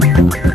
Thank you.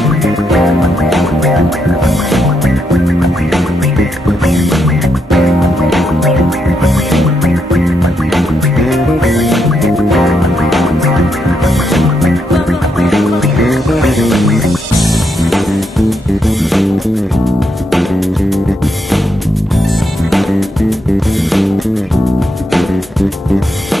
Thank.